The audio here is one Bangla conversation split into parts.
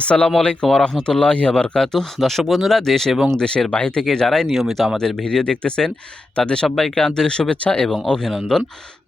আসসালামু আলাইকুম রহমতুল্লাহ আবরকাত দর্শক বন্ধুরা, দেশ এবং দেশের বাহির থেকে যারাই নিয়মিত আমাদের ভিডিও দেখতেছেন, তাদের সবাইকে আন্তরিক শুভেচ্ছা এবং অভিনন্দন।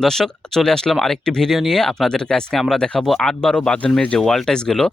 দর্শক, চলে আসলাম আরেকটি ভিডিও নিয়ে। আপনাদেরকে আজকে আমরা দেখাবো আট বারো বাথরুমের যে ওয়াল টাইসগুলো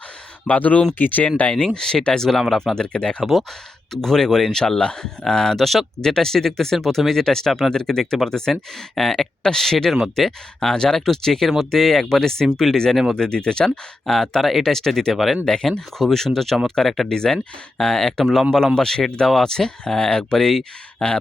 বাথরুম কিচেন, ডাইনিং, সেই টাইসগুলো আমরা আপনাদেরকে দেখাবো ঘুরে ঘুরে ইনশাল্লাহ দর্শক, যে টাইসটি দেখতেছেন, প্রথমেই যে টাইসটা আপনাদেরকে দেখতে পারতেছেন একটা শেডের মধ্যে যারা একটু চেকের মধ্যে, একবারে সিম্পল ডিজাইনের মধ্যে দিতে চান তারা এই টাইসটা দিতে পারেন। দেখেন খুবই সুন্দর চমৎকার একটা ডিজাইন। একদম লম্বা লম্বা শেড দেওয়া আছে। একবারেই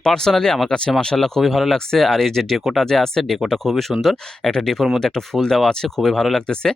পার্সোনালি আমার কাছে মাসাল্লাহ খুবই ভালো লাগছে। আর এই যে ডেকোটা যে আছে ডেকোটা খুবই সুন্দর। একটা ডেপোর মধ্যে একটা ফুল দেওয়া আছে খুবই ভালো লাগতেছে।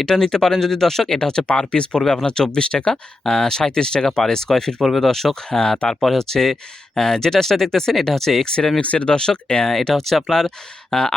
এটা নিতে পারেন যদি দর্শক এটা হচ্ছে পার পিস পড়বে আপনার চব্বিশ টাকা। সাঁত্রিশ টাকা পার স্কোয়ার ফিট পড়বে দর্শক। তারপরে হচ্ছে আহ, যে টাইসটা দেখতেছেন এটা হচ্ছে এক্স সিরামিক্সের দর্শক। এটা হচ্ছে আপনার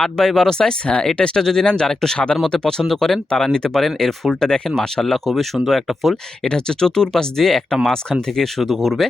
আট বাই বারো সাইজ এই টাইসটা যদি নেন যারা একটু সাদার মধ্যে পছন্দ করেন তারা নিতে পারেন। এর ফুলটা দেখেন মার্শাল্লাহ খুবই সুন্দর একটা ফুল। এটা হচ্ছে চতুর্পাশ দিয়ে একটা মাঝখান থেকে শুধু ঘুরবে।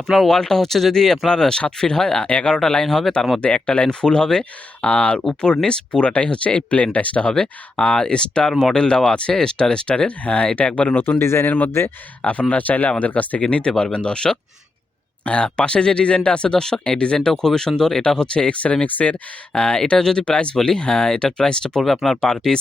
আপনার ওয়ালটা হচ্ছে যদি আপনার সাত ফিট হয় এগারোটা লাইন হবে, তার মধ্যে একটা লাইন ফুল হবে। আর উপর নিচ পুরাটাই হচ্ছে এই প্লেন টাইসটা হবে। আর স্টার মডেল দেওয়া আছে, স্টার স্টারের। হ্যাঁ এটা একবারে নতুন ডিজাইনের মধ্যে। আপনারা চাইলে আমাদের কাছ থেকে নিতে পারবেন, দর্শক। পাশে যে ডিজাইনটা আছে দর্শক, এই ডিজাইনটাও খুবই সুন্দর। এটা হচ্ছে এক্সেরামিক্সের এটা যদি প্রাইস বলি এটার প্রাইসটা পড়বে আপনার পার পিস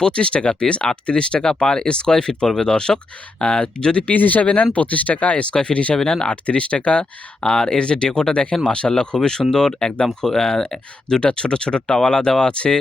পঁচিশ টাকা পিস আটত্রিশ টাকা পার স্কোয়ার ফিট পড়বে দর্শক। যদি পিস হিসাবে নেন, পঁচিশ টাকা স্কোয়ার ফিট হিসাবে নেন, আটত্রিশ টাকা। আর এর যে ডেকোটা দেখেন মাসাল্লাহ খুবই সুন্দর, একদম দুটা ছোট ছোট টাওয়ালা দেওয়া আছে।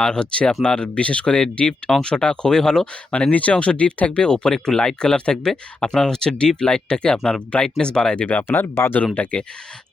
আর হচ্ছে আপনার বিশেষ করে ডিপ অংশটা খুবই ভালো মানে নিচে অংশ ডিপ থাকবে ওপরে একটু লাইট কালার থাকবে। আপনার হচ্ছে ডিপ লাইটটাকে আপনার ব্রাইটনেস বাড়ায় দেবে। আপনার বাথরুমটাকে।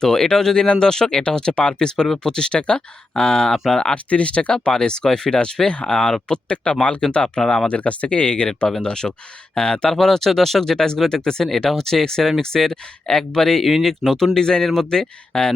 তো এটাও যদি নেন দর্শক, এটা হচ্ছে পার পিস পড়বে পঁচিশ টাকা। আপনার আটত্রিশ টাকা পার স্কোয়ার ফিট আসবে। আর প্রত্যেকটা মাল কিন্তু আপনারা আমাদের কাছ থেকে এ গ্রেড পাবেন দর্শক। তারপরে হচ্ছে দর্শক যে টাইসগুলো দেখতেছেন, এটা হচ্ছে এক্সেরামিক্সের একবারে ইউনিক নতুন ডিজাইনের মধ্যে।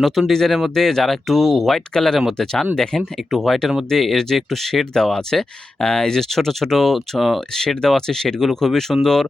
নতুন ডিজাইনের মধ্যে যারা একটু হোয়াইট কালারের মধ্যে চান, দেখেন একটু হোয়াইটের মধ্যে এর যে একটু শেড দেওয়া আছে। এই যে ছোট ছোট শেড দেওয়া আছে শেডগুলো খুবই সুন্দর।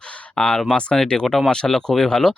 আর মাঝখানে ডেকোটাও মার্শাল্লাহ খুবই ভালো।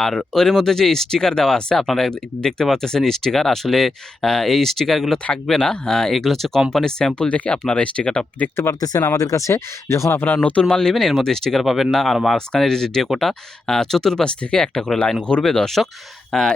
আর ওর মধ্যে যে স্টিকার দেওয়া আছে, আপনারা দেখতে পাচ্ছেন স্টিকার। আসলে এই স্টিকারগুলো থাকবে না। এগুলো হচ্ছে কোম্পানির স্যাম্পল দেখে আপনারা স্টিকারটা দেখতে পারতেছেন আমাদের কাছে। যখন আপনারা নতুন মাল নেবেন, এর মধ্যে স্টিকার পাবেন না। আর মাঝখানের যে ডেকোটা চতুর্পাশ থেকে একটা করে লাইন ঘুরবে দর্শক।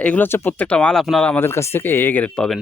এগুলো হচ্ছে প্রত্যেকটা মাল আপনারা আমাদের কাছ থেকে এ গ্রেড পাবেন।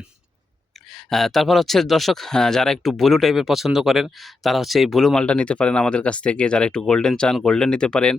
তারপর হচ্ছে দর্শক যারা একটু ব্লু টাইপের পছন্দ করেন, তারা হচ্ছে এই ব্লু মালটা নিতে পারেন আমাদের কাছ থেকে। যারা একটু গোল্ডেন চান গোল্ডেন নিতে পারেন।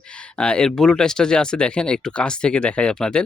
এর ব্লু টাইসটা যে আছে দেখেন, একটু কাছ থেকে দেখাই আপনাদের।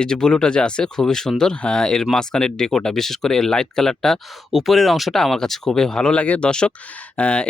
এই যে ব্লুটা যে আছে খুবই সুন্দর। এর মাঝখানের ডেকোটা বিশেষ করে এর লাইট কালারটা উপরের অংশটা আমার কাছে খুবই ভালো লাগে দর্শক।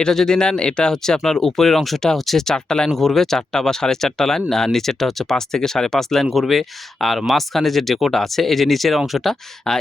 এটা যদি নেন, এটা হচ্ছে আপনার উপরের অংশটা হচ্ছে চারটা লাইন ঘুরবে, চারটা বা সাড়ে চারটা লাইন নিচেরটা হচ্ছে পাঁচ থেকে সাড়ে পাঁচ লাইন ঘুরবে। আর মাঝখানে যে ডেকোটা আছে, এই যে নিচের অংশটা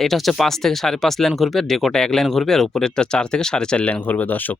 এটা হচ্ছে পাঁচ থেকে সাড়ে পাঁচ লাইন ডেকোটা এক লাইন ঘুরবে আর উপরেরটা চার থেকে সাড়ে চার লাইন ঘুরবে দর্শক।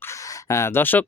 হ্যাঁ দর্শক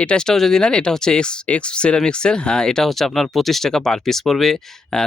এই যদি নেন, এটা হচ্ছে এক্স এক্স সেরামিক্সের হ্যাঁ এটা হচ্ছে আপনার পঁচিশ টাকা পার পিস পড়বে।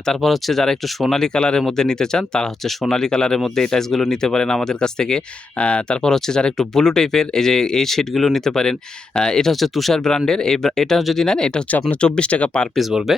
তারপর হচ্ছে যারা একটু সোনালি কালারের মধ্যে নিতে চান, তারা হচ্ছে সোনালি কালারের মধ্যে এই টাইসগুলো নিতে পারেন আমাদের কাছ থেকে। তারপর হচ্ছে যারা একটু ব্লু টাইপের, এই যে এই শেডগুলো নিতে পারেন এটা হচ্ছে তুষার ব্র্যান্ডের, এই এটা যদি নেন, এটা হচ্ছে আপনার চব্বিশ টাকা পার পিস পড়বে।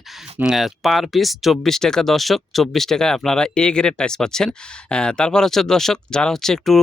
পার পিস চব্বিশ টাকা দর্শক, চব্বিশ টাকায় আপনারা এ গ্রেড টাইস পাচ্ছেন। তারপর হচ্ছে দর্শক, যারা হচ্ছে একটু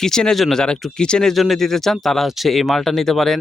কিচেনের জন্য, যারা একটু কিচেনের জন্য দিতে চান, তারা হচ্ছে এই মালটা নিতে পারেন।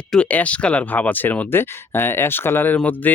একটু অ্যাশ কালার ভাব আছে এর মধ্যে। অ্যাশ কালারের মধ্যে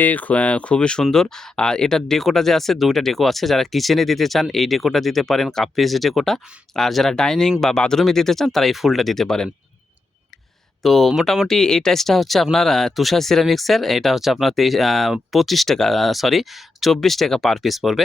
খুবই সুন্দর। আর এটার ডেকোটা যে আছে, দুইটা ডেকো আছে। যারা কিচেনে দিতে চান, এই ডেকোটা দিতে পারেন কাপ পিস ডেকোটা আর যারা ডাইনিং বা বাথরুমে দিতে চান, তারা এই ফুলটা দিতে পারেন। তো মোটামুটি এই টাইসটা হচ্ছে আপনার তুষার সিরামিক্সের, এটা হচ্ছে আপনার তেইশ পঁচিশ টাকা সরি চব্বিশ টাকা পার পিস পড়বে।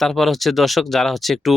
তারপর হচ্ছে দর্শক যারা হচ্ছে একটু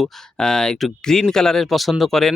একটু গ্রিন কালারের পছন্দ করেন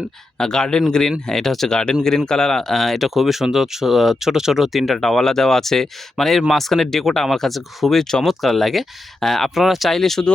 গার্ডেন গ্রিন এটা হচ্ছে গার্ডেন গ্রিন কালার এটা খুবই সুন্দর ছোট ছোট তিনটা ডাওয়ালা দেওয়া আছে। মানে এর মাঝখানের ডেকোটা আমার কাছে খুবই চমৎকার লাগে। আপনারা চাইলে শুধু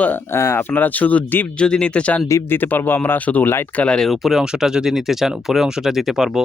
আপনারা শুধু ডিপ যদি নিতে চান ডিপ দিতে পারব আমরা, শুধু লাইট কালারের উপরে অংশটা যদি নিতে চান উপরে অংশটা দিতে পারব।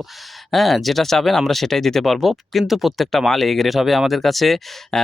হ্যাঁ যেটা চাবেন আমরা সেটাই দিতে পারব। কিন্তু প্রত্যেকটা মাল এ গ্রেড হবে আমাদের কাছে।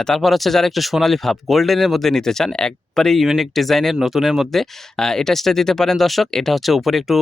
তারপর হচ্ছে যারা একটু সোনালি ভাব গোল্ডেনের মধ্যে নিতে চান, একবারে ইউনিক ডিজাইনের নতুনের মধ্যে এটা সেটা দিতে পারেন দর্শক। এটা হচ্ছে উপরে একটু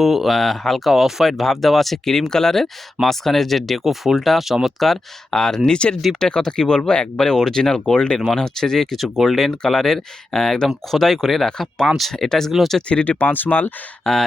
হালকা অফ হোয়াইট ভাব দেওয়া আছে ক্রিম কালারের মাঝখানের যে ডেকো ফুলটা, চমৎকার। আর নিচের ডিপটার কথা কি বলব? একবারে অরিজিনাল গোল্ডেন মনে হচ্ছে যে কিছু গোল্ডেন কালারের একদম খোদাই করে রাখা পাঁচ। এটাচগুলো হচ্ছে থ্রি ডি পাঁচ মাল।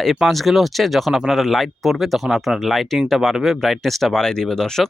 এই পাঁচগুলো হচ্ছে যখন আপনারা লাইট পড়বে তখন আপনার লাইটিংটা বাড়বে ব্রাইটনেসটা বাড়াই দিবে দর্শক।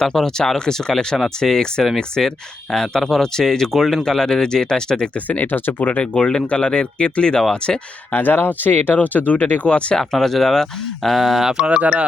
তারপর হচ্ছে আরও কিছু কালেকশন আছে এক্স সেরামিক্সের তারপর হচ্ছে এই যে গোল্ডেন কালারের যে টাইসটা দেখতেছেন, এটা হচ্ছে পুরোটাই গোল্ডেন কালারের কেতলি দেওয়া আছে। যারা হচ্ছে এটার হচ্ছে দুইটা ডেকো আছে। আপনারা যারা আপনারা যারা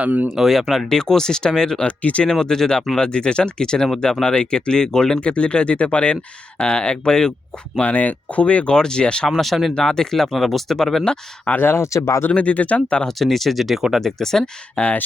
ওই আপনার ডেকো সিস্টেমের কিচেনের মধ্যে যদি আপনারা দিতে চান কিচেনের মধ্যে আপনারা এই কেতলি গোল্ডেন কেতলিটা দিতে পারেন। একবারে মানে খুবই গর্জিয়া সামনাসামনি না দেখলে আপনারা বুঝতে পারবেন না। আর যারা হচ্ছে বাথরুমে দিতে চান, তারা হচ্ছে নিচে যে ডেকোটা দেখতেছেন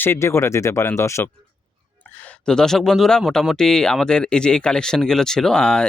সেই ডেকোটা দিতে পারেন দর্শক। তো দর্শক বন্ধুরা, মোটামুটি আমাদের এই যে এই কালেকশনগুলো ছিল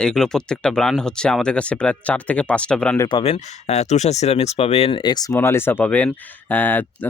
এগুলো প্রত্যেকটা ব্র্যান্ড হচ্ছে আমাদের কাছে প্রায় চার থেকে পাঁচটা ব্র্যান্ডের পাবেন। তুষার সিরামিক্স পাবেন এক্স মোনালিসা পাবেন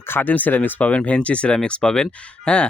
খাদিম সিরামিক্স পাবেন ভেঞ্চি সিরামিক্স পাবেন হ্যাঁ?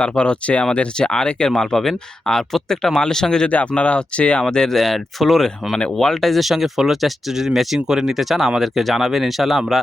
তারপর হচ্ছে আমাদের হচ্ছে আরেকের মাল পাবেন। আর প্রত্যেকটা মালের সঙ্গে যদি আপনারা হচ্ছে আমাদের ফ্লোরে মানে ওয়াল টাইজের সঙ্গে ফ্লোর চার্জটা যদি ম্যাচিং করে নিতে চান, আমাদেরকে জানাবেন ইনশাল্লাহ আমরা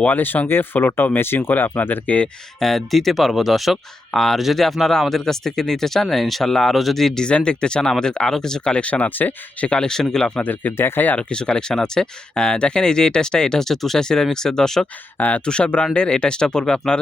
ওয়ালের সঙ্গে ফ্লোরটাও ম্যাচিং করে আপনাদেরকে দিতে পারব দর্শক। আর যদি আপনারা আমাদের কাছ থেকে নিতে চান, ইনশাল্লাহ আরও যদি ডিজাইন দেখতে চান, আমাদের আরও কিছু কালেকশন আছে। সেই কালেকশনগুলো আপনাদেরকে দেখাই আরও কিছু কালেকশন আছে। দেখেন এই যে এই টাইসটা এটা হচ্ছে তুষার সিরামিক্সের দর্শক। তুষার ব্র্যান্ডের এই টাইসটা পড়বে আপনার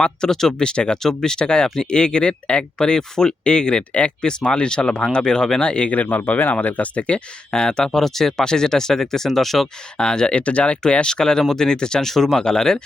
মাত্র চব্বিশ টাকা। চব্বিশ টাকায় আপনি এ গ্রেড একবারে ফুল এ গ্রেড এক পিস মাল ইনশাল্লাহ ভাঙা বের হবে না এ গ্রেড মাল পাবেন আমাদের কাছ থেকে। তারপর হচ্ছে পাশে যে টাইসটা দেখতেছেন দর্শক এটা যারা একটু অ্যাশ কালারের মধ্যে নিতে চান, সুরমা কালারের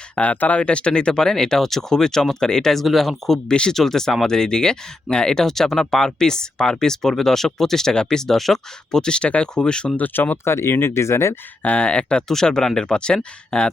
তারাও এই টাইসটা নিতে পারেন। এটা হচ্ছে খুবই চমৎকার। এই টাইসগুলো এখন খুব বেশি চলতেছে আমাদের এইদিকে। এটা হচ্ছে আপনার পার পিস পার পিস পড়বে দর্শক পঁচিশ টাকা পিস দর্শক পঁচিশ টাকায় খুবই সুন্দর চমৎকার ইউনিক ডিজাইনের একটা তুষার ব্র্যান্ডের পাচ্ছেন।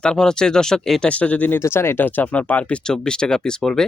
তারপর হচ্ছে দর্শক এই টাইসটা যদি নিতে চান এটা হচ্ছে আপনার পার পিস চব্বিশ টাকা পিস পড়বে।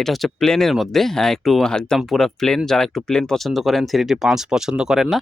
এটা হচ্ছে প্লেনের মধ্যে আহ, একটু একদম পুরো প্লেন যারা একটু প্লেন পছন্দ করেন থ্রি ডি পাঁচ পছন্দ করেন না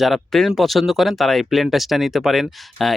যারা প্লেন পছন্দ করেন তারা এই প্লেন টাইসটা নিতে পারেন।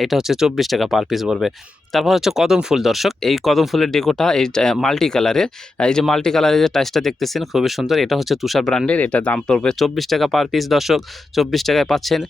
এটা হচ্ছে চব্বিশ টাকা পার পিস পড়বে। তারপর হচ্ছে কদম ফুল, দর্শক। এই কদম ফুলের ডেকোটা এই মাল্টি কালারের। এই যে মাল্টি কালারের যে টাইসটা দেখতেছেন, খুবই সুন্দর। এটা হচ্ছে তুষার ব্র্যান্ডের। এটা দাম পড়বে চব্বিশ টাকা পার পিস, দর্শক। চব্বিশ টাকায় পাচ্ছেন।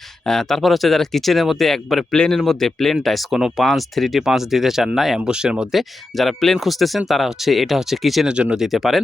তারপর হচ্ছে যারা কিচেনের মধ্যে একবারে প্লেনের মধ্যে, প্লেন টাইস, কোনো পাঁচ থ্রি ডি পাঁচ দিতে চান না অ্যাম্বুসের মধ্যে, যারা প্লেন খুঁজতেছেন, তারা হচ্ছে, এটা হচ্ছে কিচেনের জন্য দিতে পারেন।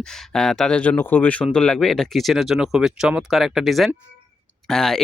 তাদের জন্য খুবই সুন্দর লাগবে। এটা কিচেনের জন্য খুবই চমৎকার একটা ডিজাইন।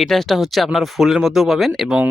এটা একটা হচ্ছে আপনার ফুলের মধ্যেও পাবেন এবং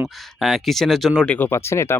কিচেনের জন্য ডেকো পাচ্ছেন। এটা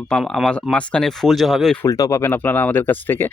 মাঝখানে ফুল যে হবে, ওই ফুলটাও পাবেন আপনারা আমাদের কাছ থেকে।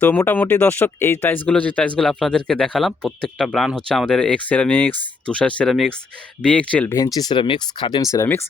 তো মোটামুটি দর্শক, এই টাইসগুলো যে টাইসগুলো আপনাদেরকে দেখালাম, প্রত্যেকটা ব্র্যান্ড হচ্ছে আমাদের X ceramics Tushar ceramics BXL ভেঞ্চি ceramics Khadim ceramics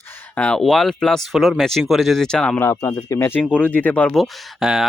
wall plus floor matching করে যদি চান, আমরা আপনাদেরকে ম্যাচিং করেও দিতে পারব।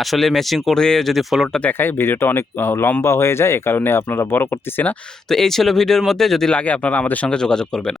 আসলে ম্যাচিং করে যদি ফ্লোরটা দেখায় ভিডিওটা অনেক লম্বা হয়ে যায়, এ কারণে আপনারা বড় করতেছি না। তো এই ছিল ভিডিওর মধ্যে, যদি লাগে আপনারা আমাদের সঙ্গে যোগাযোগ করবেন।